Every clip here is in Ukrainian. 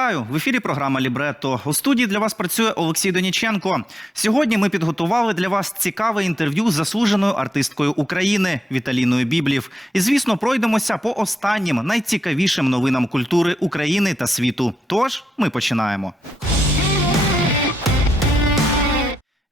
Вітаю в ефірі. Програма Лібретто. У студії для вас працює Олексій Доніченко. Сьогодні ми підготували для вас цікаве інтерв'ю з заслуженою артисткою України Віталіною Біблів. І звісно, пройдемося по останнім найцікавішим новинам культури України та світу. Тож ми починаємо.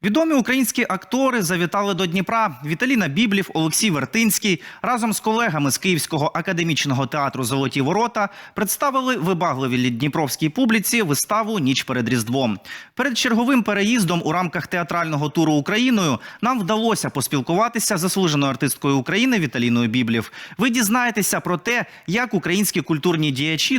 Відомі українські актори завітали до Дніпра. Віталіна Біблів, Олексій Вертинський разом з колегами з Київського академічного театру Золоті ворота представили вибагливій дніпровській публіці виставу Ніч перед Різдвом. Перед черговим переїздом у рамках театрального туру Україною нам вдалося поспілкуватися з заслуженою артисткою України Віталіною Біблів. Ви дізнаєтеся про те, як українські культурні діячі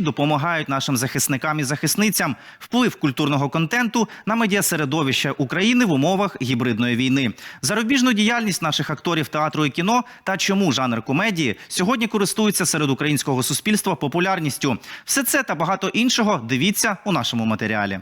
допомагають нашим захисникам і захисницям вплив культурного контенту на медіасередовище України в умовах гібридної війни, зарубіжну діяльність наших акторів театру і кіно та чому жанр комедії сьогодні користується серед українського суспільства популярністю. Все це та багато іншого дивіться у нашому матеріалі.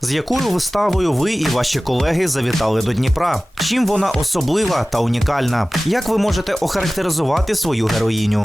З якою виставою ви і ваші колеги завітали до Дніпра? Чим вона особлива та унікальна? Як ви можете охарактеризувати свою героїню?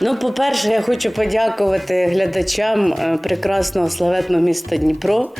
Ну, по-перше, я хочу подякувати глядачам е, прекрасного славетного міста Дніпро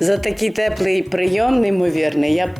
за такий теплий прийом, неймовірний. Я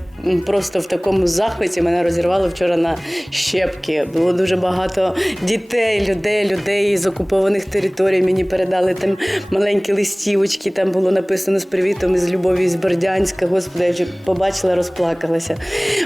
просто в такому захваті мене розірвало вчора на щепки. Було дуже багато дітей, людей, людей з окупованих територій. Мені передали там маленькі листівочки. Там було написано з привітом із любов'ю з Бердянська. Господи, я вже побачила, розплакалася.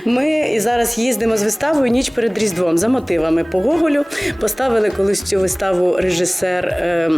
Ми і зараз їздимо з виставою ніч перед Різдвом за мотивами по Гоголю. Поставили колись цю виставу режисер. е,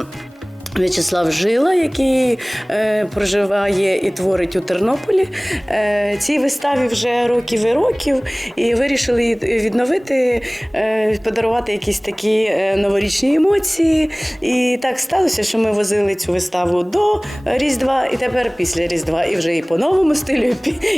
В'ячеслав Жила, який е, проживає і творить у Тернополі. Е, цій виставі вже років і років, і вирішили відновити, е, подарувати якісь такі е, новорічні емоції. І так сталося, що ми возили цю виставу до Різдва, і тепер після Різдва, і вже і по новому стилю,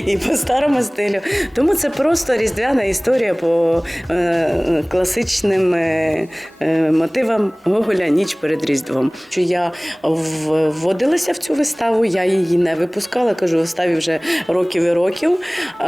і по старому стилю. Тому це просто різдвяна історія по е, класичним е, е, мотивам Гоголя Ніч перед Різдвом. Що я вводилася в цю виставу, я її не випускала. Кажу, виставі вже років і років. Е,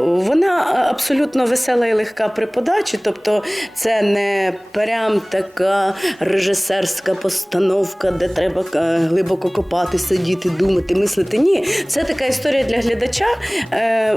Вона абсолютно весела і легка при подачі, тобто це не прям така режисерська постановка, де треба е, глибоко копати, сидіти, думати, мислити. Ні, це така історія для глядача, е,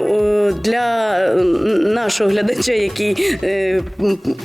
для нашого глядача, який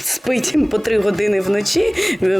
спить по три години вночі,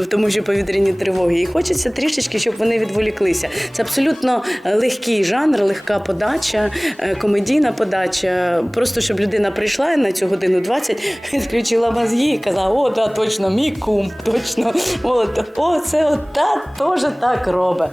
тому що повітряні тривоги. І хочеться трішечки, щоб вони відволіклися. Це абсолютно легкий жанр, легка подача, е, комедійна подача. Просто щоб людина прийшла на цю годину 20, відключила мозги і казала: о, да, точно, мій кум, точно. От, о, це от та теж так робить.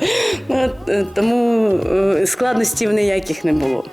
Е, тому е, складностей ніяких не було.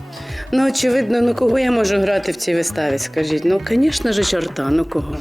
Ну, очевидно, ну кого я можу грати в цій виставі? Скажіть, ну, звісно ж, чорта, ну кого?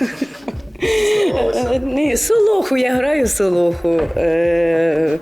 Е, Ні, Солоху, я граю солоху. Е,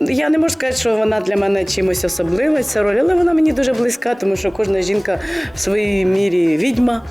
Я не можу сказати, що вона для мене чимось особлива, ця роль, але вона мені дуже близька, тому що кожна жінка в своїй мірі відьма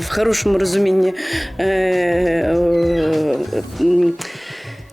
в хорошому розумінні. Е,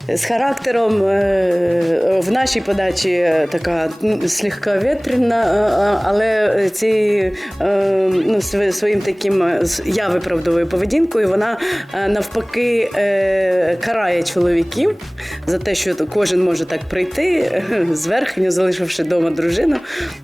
з характером е, в нашій подачі е, така м, слегка ветрена, е, е, але ці е, ну, своїм таким е, я виправдовую поведінкою, вона е, навпаки е, карає чоловіків за те, що кожен може так прийти е, зверхньо, залишивши вдома дружину,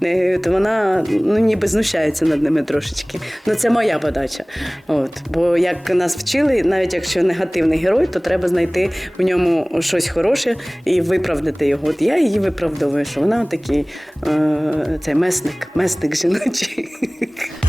е, то вона ну, ніби знущається над ними трошечки. Ну це моя подача. От. Бо як нас вчили, навіть якщо негативний герой, то треба знайти в ньому щось хороше і виправдати його. От я її виправдовую, що вона такий е, цей месник, месник жіночий.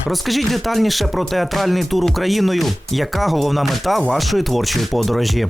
Розкажіть детальніше про театральний тур Україною. Яка головна мета вашої творчої подорожі?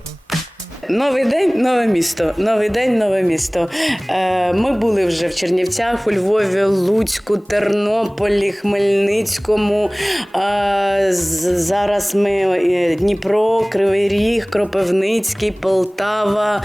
Новий день, нове місто. Новий день, нове місто. Е, ми були вже в Чернівцях, у Львові, Луцьку, Тернополі, Хмельницькому. Е, зараз ми е, Дніпро, Кривий Ріг, Кропивницький, Полтава.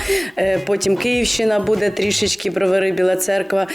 Потім Київщина буде трішечки Бровари, Біла Церква.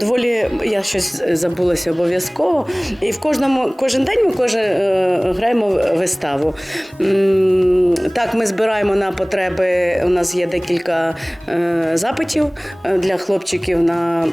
Доволі я щось забулася обов'язково. І в кожному кожен день ми кожен, граємо виставу. Так, ми збираємо на потреби. У нас є декілька е, запитів е, для хлопчиків на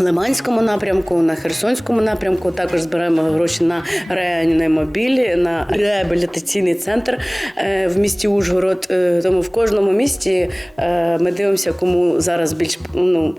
Лиманському напрямку, на Херсонському напрямку також збираємо гроші на реанімобілі, на реабілітаційний центр е, в місті Ужгород. Е, Тому в кожному місті е, ми дивимося, кому зараз більш ну,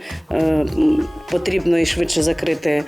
потрібно і швидше закрити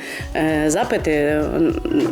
запити.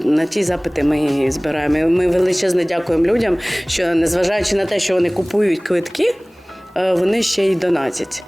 На ті запити ми і збираємо. Ми величезно дякуємо людям, що незважаючи на те, що вони купують квитки, вони ще й донатять.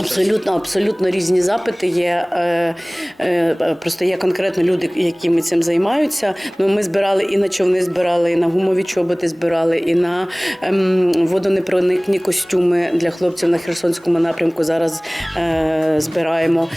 Абсолютно, абсолютно різні запити є. Е, е, просто є конкретно люди, які цим займаються. Ну, ми збирали і на човни збирали, і на гумові чоботи збирали, і на ем, водонепроникні костюми для хлопців на Херсонському напрямку. Зараз е, збираємо.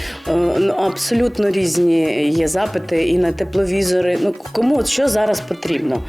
Ну, абсолютно різні є запити, і на тепловізори. Ну кому от що зараз потрібно?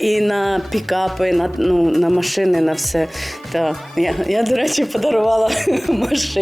І на пікапи, на, ну, на машини, на все. Та я, я, до речі, подарувала машину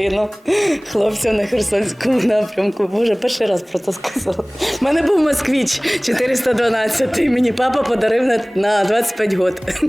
хлопцям на Херсонському напрямку. Боже, перший раз про це сказала. У мене був москвіч 412, і мені папа подарив на, на 25 років.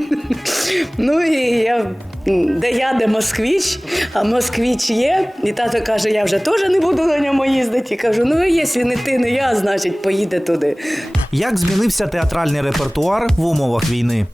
Ну і я. Де я, де москвіч, а москвіч є. І тато каже, я вже теж не буду на ньому їздити. І кажу, ну якщо не ти, не я, значить поїде туди. Як змінився театральний репертуар в умовах війни?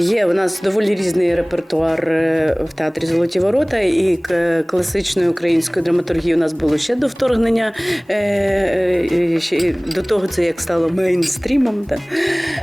Є у нас доволі різний репертуар е, в театрі Золоті ворота, і класичної української драматургії у нас було ще до вторгнення. е, е, До того це як стало мейнстрімом.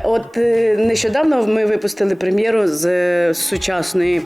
От нещодавно ми випустили прем'єру з сучасної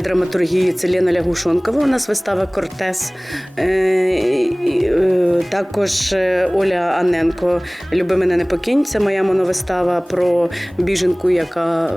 драматургії. Це Лена Лягушонкова. У нас вистава Кортес. Також Оля Аненко Люби мене не покинь. Це моя моновистава про біженку, яка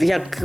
як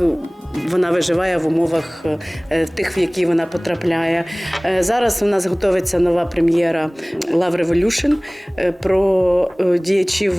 вона виживає в умовах е, тих, в які вона потрапляє. Е, Зараз у нас готується нова прем'єра Love Revolution е, про діячів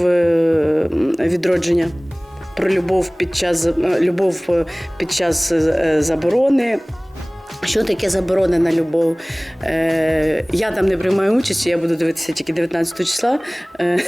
відродження. Про любов під час любов під час заборони. Що таке заборонена любов? Е, я там не приймаю участь, я буду дивитися тільки 19 числа. Е,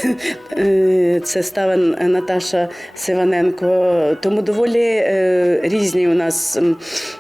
е, це става Наташа Сиваненко. Тому доволі е, різні у нас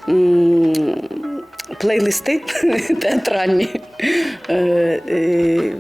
м, плейлисти театральні. Е, е,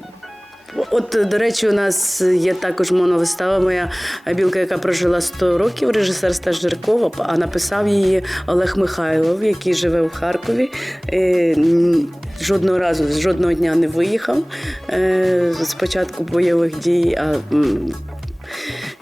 От, до речі, у нас є також моновистава моя білка, яка прожила 100 років, режисер Стажиркова, а написав її Олег Михайлов, який живе в Харкові. Жодного разу, жодного дня не виїхав е, з початку бойових дій. А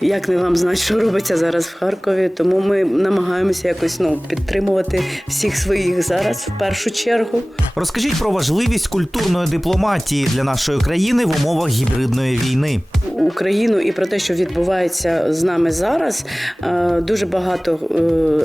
як не вам знати, що робиться зараз в Харкові, тому ми намагаємося якось ну, підтримувати всіх своїх зараз в першу чергу. Розкажіть про важливість культурної дипломатії для нашої країни в умовах гібридної війни. Україну і про те, що відбувається з нами зараз. Е, Дуже багато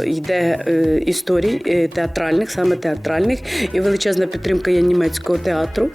е, йде е, історій театральних, саме театральних, і величезна підтримка є німецького театру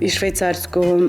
і швейцарського.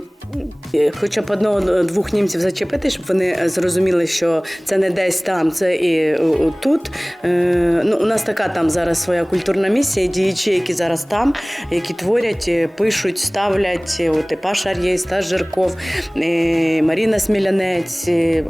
Хоча б одного-двох німців зачепити, щоб вони зрозуміли, що це не десь там, це і е, тут. Е, Ну, у нас така там зараз своя культурна місія, діячі, які зараз там, які творять, е, пишуть, ставлять. Е, От і Паша Ар'єй, Стас Жирков, е, Маріна Смілянець. е,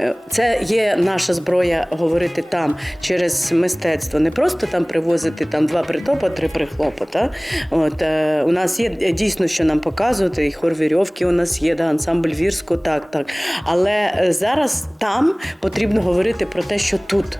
е, Це є наша зброя говорити там через мистецтво. Не просто там привозити там два притопа, три прихлопота. От е, у нас є дійсно, що нам показувати, і хор вірьовки у нас є, да, ансамбль вірську, так, так. Але е, зараз там потрібно говорити про те, що тут.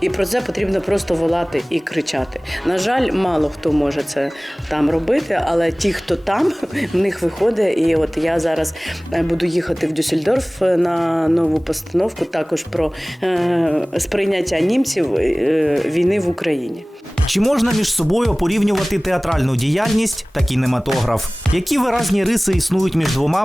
І про це потрібно просто волати і кричати. На жаль, мало хто може це там робити, але ті, хто там, в них виходить. І от я зараз е, буду їхати в Дюссельдорф е, на нову постановку, також про е, сприйняття німців е, війни в Україні. Чи можна між собою порівнювати театральну діяльність та кінематограф? Які виразні риси існують між двома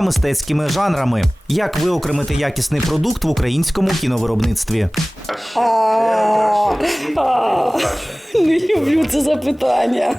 мистецькими жанрами? Як виокремити якісний продукт в українському кіновиробництві? Не люблю це запитання.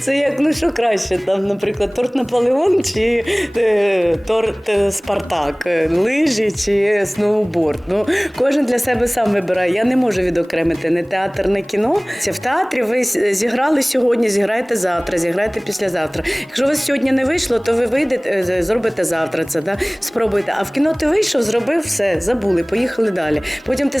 Це як ну що краще, там, наприклад, торт Наполеон чи е, торт е, Спартак, лижі чи сноуборд. Ну, кожен для себе сам вибирає. Я не можу відокремити не театр, не кіно. Це в театрі ви зіграли сьогодні, зіграєте завтра, зіграєте післязавтра. Якщо у вас сьогодні не вийшло, то ви вийдете, е, зробите завтра це, да? спробуйте. А в кіно ти вийшов, зробив все, забули, поїхали далі. Потім ти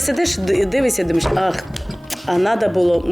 сидиш, дивишся, думаєш, ах. а треба було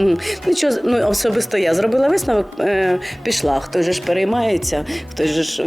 нічого, ну особисто я зробила висновок, е, пішла. Хтось ж переймається, хтось же ж е,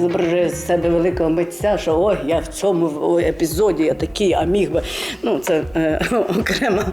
зображує з себе великого митця, що ой, я в цьому епізоді я такий, а міг би. Ну, це окрема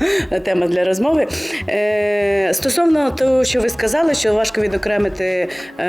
тема для розмови. Стосовно того, що ви сказали, що важко відокремити е,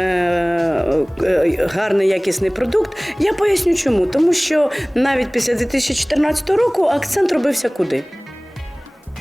е, гарний якісний продукт, я поясню чому. Тому що навіть після 2014 року акцент робився куди?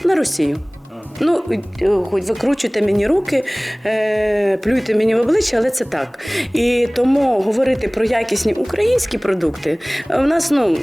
На Росію. Ну, е, хоч викручуйте мені руки, е, плюйте мені в обличчя, але це так. І тому говорити про якісні українські продукти е, у нас, ну,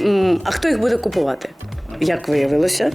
а хто їх буде купувати? Як виявилося?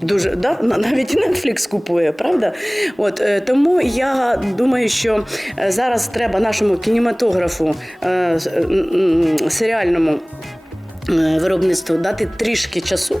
Дуже да? Навіть Netflix купує, правда? От е, тому я думаю, що е, зараз треба нашому кінематографу е, серіальному виробництву дати трішки часу.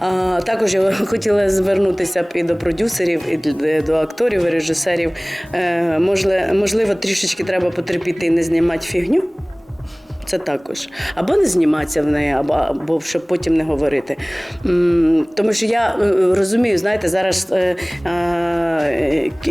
А, також я хотіла звернутися і до продюсерів, і до акторів, і режисерів. Можливо, можливо, трішечки треба потерпіти і не знімати фігню. Це також. Або не зніматися в неї, або, або щоб потім не говорити. Тому що я е, розумію, знаєте, зараз е,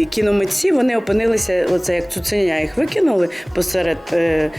кіномитці вони опинилися, оце як цуценя їх викинули посеред е,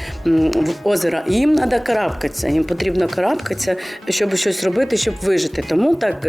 озера. Їм треба карабкатися. Їм потрібно карабкатися, щоб щось робити, щоб вижити. Тому так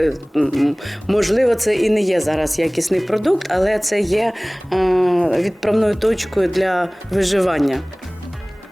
можливо, це і не є зараз якісний продукт, але це є відправною точкою для виживання.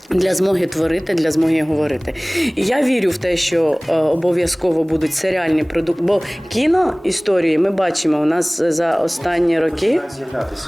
Для змоги творити, для змоги говорити. І я вірю в те, що е, обов'язково будуть серіальні продукти. Бо кіно історії ми бачимо у нас за останні роки. з'являтися.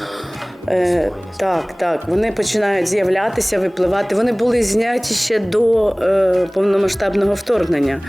Е, так, так. Вони починають з'являтися, випливати. Вони були зняті ще до е, повномасштабного вторгнення.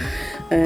Е,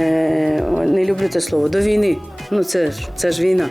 не люблю це слово, до війни. Ну, це, ж- це ж війна.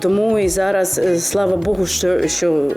Тому і зараз, е, слава Богу, що, що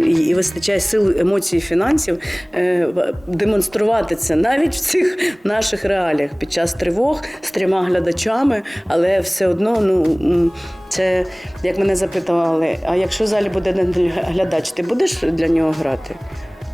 і, і вистачає сил, емоцій, фінансів е, демонструвати це навіть в цих наших реаліях під час тривог з трьома глядачами, але все одно, ну. це як мене запитували, а якщо в залі буде глядач, ти будеш для нього грати?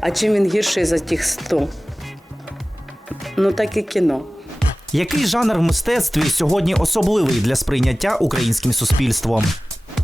А чим він гірший за тих 100? Ну так і кіно. Який жанр в мистецтві сьогодні особливий для сприйняття українським суспільством?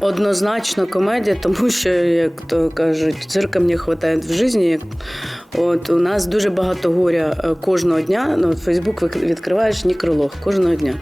Однозначно комедія, тому що, як то кажуть, цирка мені вистачає в житті. От у нас дуже багато горя е, кожного дня. Ну, Фейсбук відкриваєш некролог кожного дня.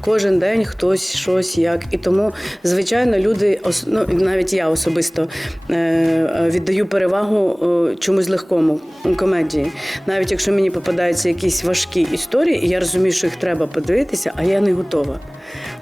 Кожен день хтось щось як. І тому, звичайно, люди, ну, навіть я особисто е, е, віддаю перевагу чомусь легкому комедії. Навіть якщо мені попадаються якісь важкі історії, і я розумію, що їх треба подивитися, а я не готова.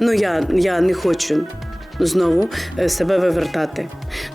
Ну я, я не хочу знову е, себе вивертати.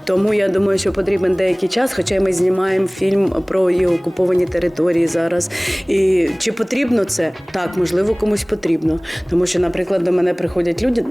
Тому я думаю, що потрібен деякий час, хоча ми знімаємо фільм про її окуповані території зараз. І чи потрібно це? Так, можливо, комусь потрібно. Тому що, наприклад, до мене приходять люди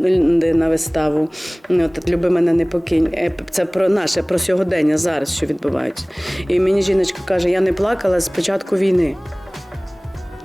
на виставу. От, люби мене не покинь. Е, Це про наше, про сьогодення зараз, що відбувається. І мені жіночка каже: я не плакала з початку війни.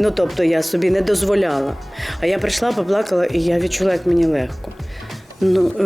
Ну, тобто я собі не дозволяла. А я прийшла, поплакала, і я відчула, як мені легко. Ну е,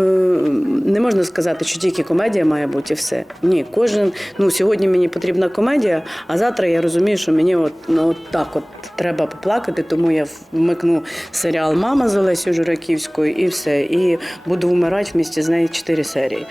не можна сказати, що тільки комедія має бути і все. Ні, кожен. Ну сьогодні мені потрібна комедія, а завтра я розумію, що мені от, ну, от так от треба поплакати, тому я вмикну серіал Мама з Олесю Жураківською і все. І буду вмирати в місті з нею чотири серії.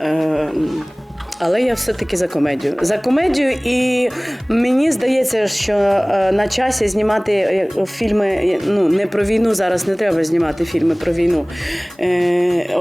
Е, але я все-таки за комедію. За комедію, і мені здається, що е, на часі знімати е, фільми е, ну, не про війну. Зараз не треба знімати фільми про війну.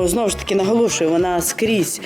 Знову ж таки, наголошую, вона скрізь.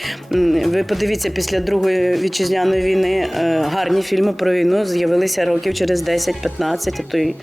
Ви подивіться, після Другої вітчизняної війни гарні фільми про війну з'явилися років через 10-15, а то й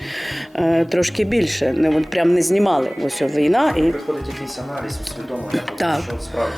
трошки більше. Не, от прям не знімали. Ось війна і. Приходить якийсь аналіз, усвідомлення Так. що справді.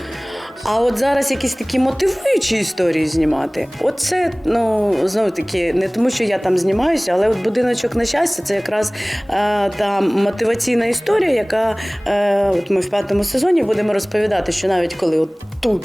А от зараз якісь такі мотивуючі історії знімати. Оце, ну знову таки, не тому, що я там знімаюся, але от будиночок на щастя це якраз е, та мотиваційна історія, яка е, от ми в п'ятому сезоні будемо розповідати, що навіть коли от тут,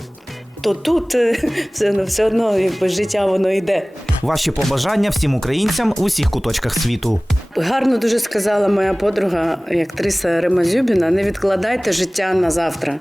то тут е, все, ну, все одно якби життя воно йде. Ваші побажання всім українцям у всіх куточках світу. Гарно дуже сказала моя подруга, актриса Рима Зюбіна: не відкладайте життя на завтра.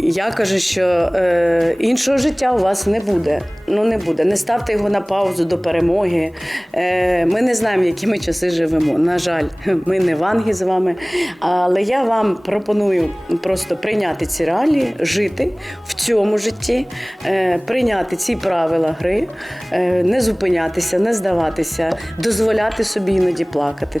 Я кажу, що е, іншого життя у вас не буде. Ну не буде. Не ставте його на паузу до перемоги. Е, Ми не знаємо, які ми часи живемо. На жаль, ми не ванги з вами. Але я вам пропоную просто прийняти ці реалії, жити в цьому житті, е, прийняти ці правила гри, е, не зупинятися, не здаватися, дозволяти собі іноді плакати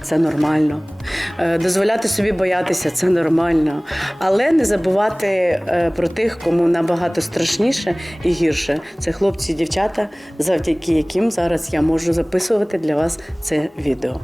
це нормально. Дозволяти собі боятися це нормально. Але не забувати про тих, кому набагато страшніше і гірше. Це хлопці дівчата, завдяки яким зараз я можу записувати для вас це відео.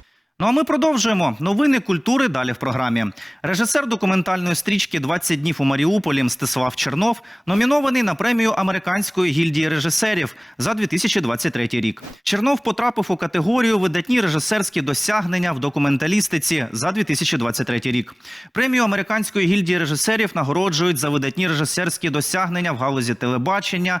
Ну а ми продовжуємо новини культури далі в програмі. Режисер документальної стрічки «20 днів у Маріуполі Мстислав Чернов номінований на премію американської гільдії режисерів за 2023 рік. Чернов потрапив у категорію видатні режисерські досягнення в документалістиці за 2023 рік. Премію американської гільдії режисерів нагороджують за видатні режисерські досягнення в галузі телебачення,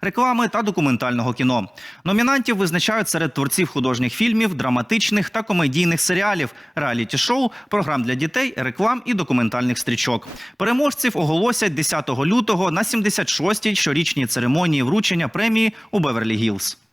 реклами та документального кіно. Номінантів визначають серед творців художніх фільмів, драматичних та комедійних серіалів, реаліті-шоу, програм для дітей, реклам і документальних стрічок. Переможців оголосять 10 лютого на 76-й щорічній церемонії вручення премії у Беверлі-Гілз.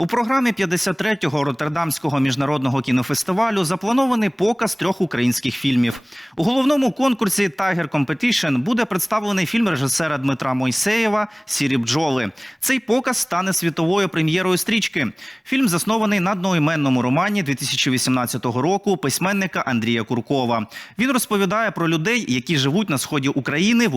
У програмі 53-го Роттердамського міжнародного кінофестивалю запланований показ трьох українських фільмів. У головному конкурсі Tiger Competition буде представлений фільм режисера Дмитра Мойсеєва Сірі бджоли. Цей показ стане світовою прем'єрою стрічки. Фільм заснований на одноіменному романі 2018 року письменника Андрія Куркова. Він розповідає про людей, які живуть на сході України в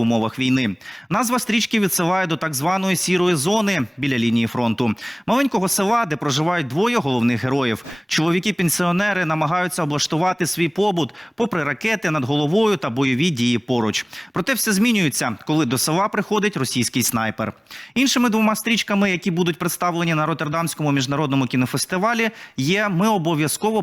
умовах війни. Назва стрічки відсилає до так званої сірої зони біля лінії фронту. Маленького села, де проживають двоє головних героїв. Чоловіки-пенсіонери намагаються облаштувати свій побут, попри ракети над головою та бойові дії поруч. Проте все змінюється, коли до села приходить російський снайпер. Іншими двома стрічками, які будуть представлені на Роттердамському міжнародному кінофестивалі, є Ми обов'язково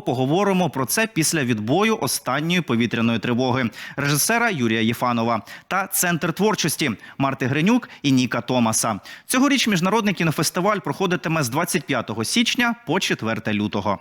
поговоримо про це після відбою останньої повітряної тривоги режисера Юрія Єфанова та Центр творчості Марти Гринюк і Ніка Томаса. Цьогоріч міжнародний кінофестиваль проходитиме з 25 січня по 4 лютого.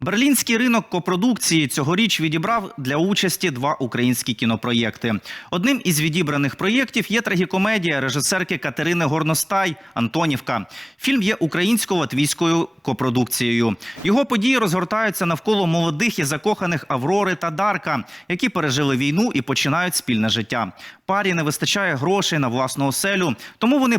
Берлінський ринок копродукції цьогоріч відібрав для участі два українські кінопроєкти. Одним із відібраних проєктів є трагікомедія режисерки Катерини Горностай Антонівка. Фільм є українсько-латвійською копродукцією. Його події розгортаються навколо молодих і закоханих Аврори та Дарка, які пережили війну і починають спільне життя. Парі не вистачає грошей на власну оселю, тому вони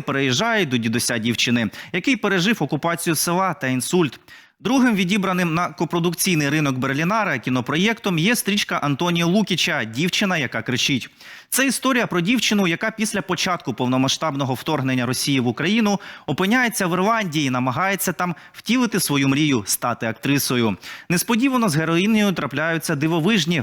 переїжджають до дідуся дівчини, який пережив окупацію села та інсульт. Другим відібраним на копродукційний ринок Берлінара кінопроєктом є стрічка Антонія Лукіча Дівчина, яка кричить. Це історія про дівчину, яка після початку повномасштабного вторгнення Росії в Україну опиняється в Ірландії, і намагається там втілити свою мрію стати актрисою. Несподівано з героїнею трапляються дивовижні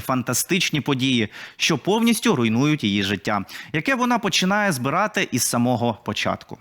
фантастичні події, що повністю руйнують її життя, яке вона починає збирати із самого початку.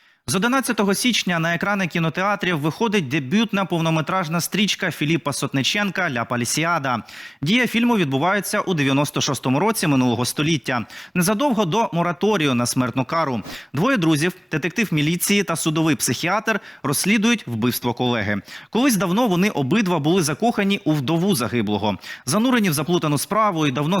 З 11 січня на екрани кінотеатрів виходить дебютна повнометражна стрічка Філіпа Сотниченка Ля Палісіада. Дія фільму відбувається у 96-му році минулого століття, незадовго до мораторію на смертну кару. Двоє друзів, детектив міліції та судовий психіатр, розслідують вбивство колеги. Колись давно вони обидва були закохані у вдову загиблого. Занурені в заплутану справу і давно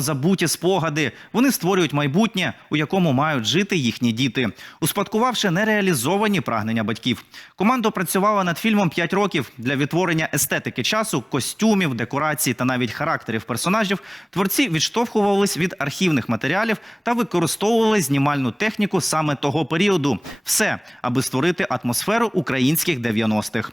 забуті спогади. Вони створюють майбутнє, у якому мають жити їхні діти, успадкувавши нереалізовані прагнення батьків. Команда працювала над фільмом 5 років для відтворення естетики часу, костюмів, декорацій та навіть характерів персонажів. Творці відштовхувались від архівних матеріалів та використовували знімальну техніку саме того періоду. Все, аби створити атмосферу українських 90-х.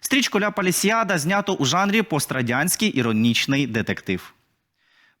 Стрічку Ля Палісіада знято у жанрі пострадянський іронічний детектив.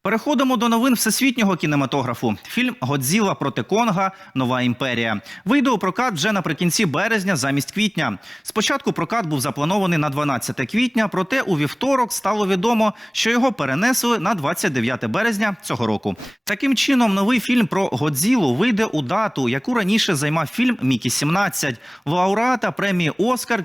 Переходимо до новин всесвітнього кінематографу. Фільм Годзіла проти Конга Нова імперія вийде у прокат вже наприкінці березня замість квітня. Спочатку прокат був запланований на 12 квітня, проте у вівторок стало відомо, що його перенесли на 29 березня цього року. Таким чином, новий фільм про Годзілу вийде у дату, яку раніше займав фільм Мікі 17 лауреата премії Оскар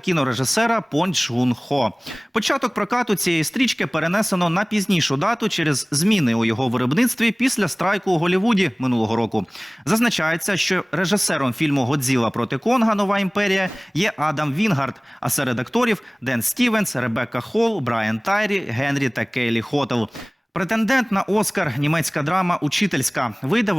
кінорежисера Пон Чгун Хо. Початок прокату цієї стрічки перенесено на пізнішу дату через зміни у його виробництві після страйку у Голівуді минулого року. Зазначається, що режисером фільму Годзіла проти Конга Нова імперія є Адам Вінгард, а серед акторів Ден Стівенс, Ребекка Холл, Брайан Тайрі, Генрі та Кейлі Хотел. Претендент на Оскар німецька драма Учительська вийде в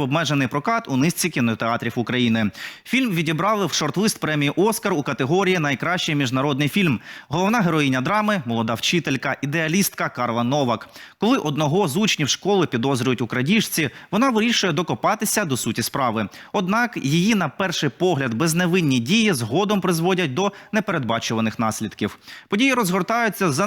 обмежений прокат у низці кінотеатрів України. Фільм відібрали в шорт-лист премії Оскар у категорії Найкращий міжнародний фільм. Головна героїня драми молода вчителька, ідеалістка Карла Новак. Коли одного з учнів школи підозрюють у крадіжці, вона вирішує докопатися до суті справи. Однак її на перший погляд безневинні дії згодом призводять до непередбачуваних наслідків. Події розгортаються за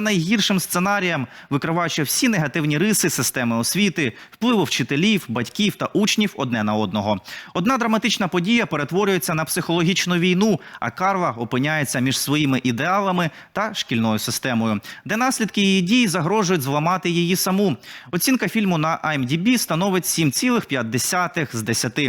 найгіршим сценарієм, викриваючи всі негативні риси системи освіти, впливу вчителів, батьків та учнів одне на одного. Одна драматична подія перетворюється на психологічну війну, а Карла опиняється між своїми ідеалами та шкільною системою, де наслідки її дій загрожують зламати її саму. Оцінка фільму на IMDb становить 7,5 з 10.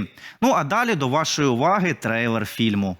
Ну а далі до вашої уваги трейлер фільму.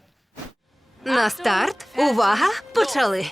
На старт. Увага! Почали.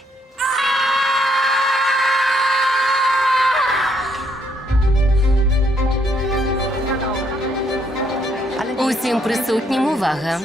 Усім присутнім увага.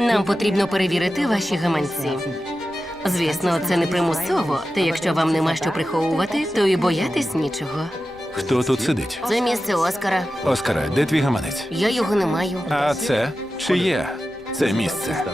Нам потрібно перевірити ваші гаманці. Звісно, це не примусово, та якщо вам нема що приховувати, то і боятись нічого. Хто тут сидить? Це місце Оскара. Оскаре, де твій гаманець? Я його не маю. А це чиє? Це місце.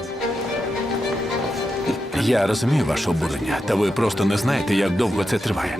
Я розумію ваше обурення, та ви просто не знаєте, як довго це триває.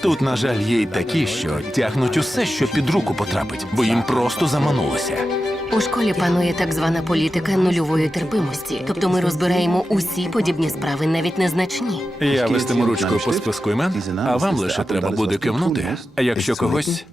Тут, на жаль, є й такі, що тягнуть усе, що під руку потрапить, бо їм просто заманулося. У школі панує так звана політика нульової терпимості. Тобто ми розбираємо усі подібні справи, навіть незначні. Я вестиму ручкою по списку імен, а вам лише треба буде кивнути, якщо когось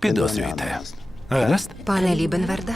підозрюєте. Гаразд? Пане Лібенверда.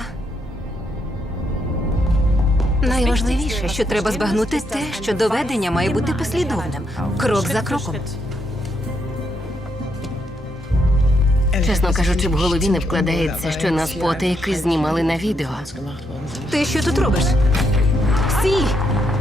Найважливіше, що треба збагнути те, що доведення має бути послідовним, крок за кроком. Чесно кажучи, в голові не вкладається, що нас потайки знімали на відео. Ти що тут робиш? Всі!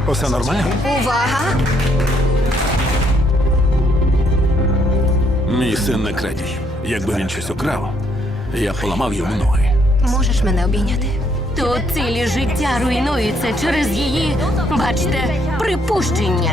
Усе нормально? Увага! Мій син не крадій. Якби він щось украв, я поламав йому ноги. Можеш мене обійняти? Тут цілі життя руйнуються через її, бачите, припущення.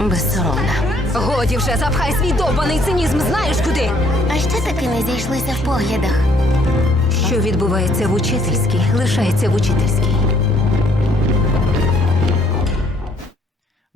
Безсоромна. Годі вже запхай свій довбаний цинізм, знаєш куди? А що таки не зійшлися в поглядах? Що відбувається в учительській, лишається в учительській.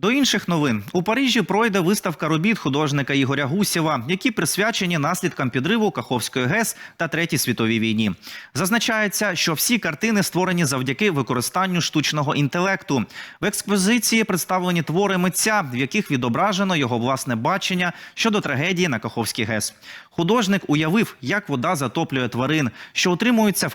До інших новин у Парижі пройде виставка робіт художника Ігоря Гусєва, які присвячені наслідкам підриву Каховської ГЕС та Третій світовій війні. Зазначається, що всі картини створені завдяки використанню штучного інтелекту. В експозиції представлені твори митця, в яких відображено його власне бачення щодо трагедії на Каховській ГЕС. Художник уявив, як вода затоплює тварин, що утримуються в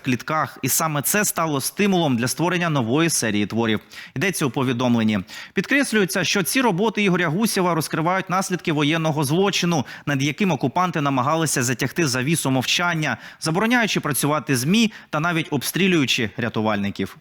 клітках, і саме це стало стимулом для створення нової серії творів. Йдеться у повідомленні. Підкреслюється, що ці роботи Ігоря Гусєва розкривають наслідки воєнного злочину, над яким окупанти намагалися затягти завісу мовчання, забороняючи працювати змі та навіть обстрілюючи рятувальників.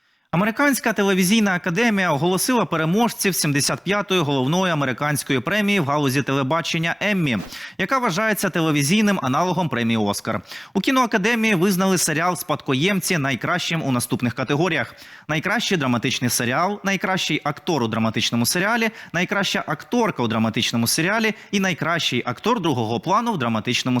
Американська телевізійна академія оголосила переможців 75-ї головної американської премії в галузі телебачення Еммі, яка вважається телевізійним аналогом премії Оскар. У кіноакадемії визнали серіал Спадкоємці найкращим у наступних категоріях: найкращий драматичний серіал, найкращий актор у драматичному серіалі, найкраща акторка у драматичному серіалі і найкращий актор другого плану в драматичному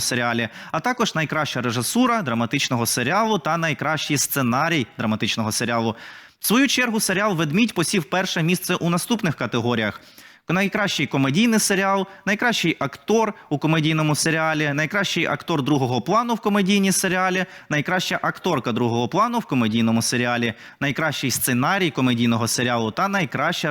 серіалі, а також найкраща режисура драматичного серіалу та найкращий сценарій драматичного серіалу. В свою чергу серіал Ведмідь посів перше місце у наступних категоріях. Найкращий комедійний серіал, найкращий актор у комедійному серіалі, найкращий актор другого плану в комедійній серіалі, найкраща акторка другого плану в комедійному серіалі, найкращий сценарій комедійного серіалу та найкраща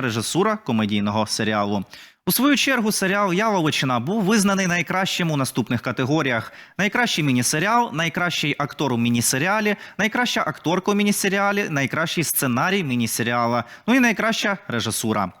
режисура комедійного серіалу. У свою чергу серіал Яловичина був визнаний найкращим у наступних категоріях: найкращий міні-серіал, найкращий актор у міні-серіалі, найкраща акторка у міні-серіалі, найкращий сценарій міні-серіала, ну і найкраща режисура.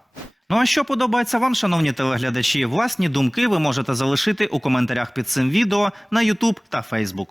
Ну а що подобається вам, шановні телеглядачі? Власні думки ви можете залишити у коментарях під цим відео на YouTube та Facebook.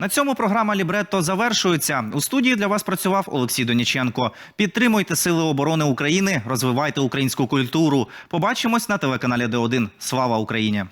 На цьому програма Лібретто завершується. У студії для вас працював Олексій Доніченко. Підтримуйте Сили оборони України, розвивайте українську культуру. Побачимось на телеканалі Д1. Слава Україні!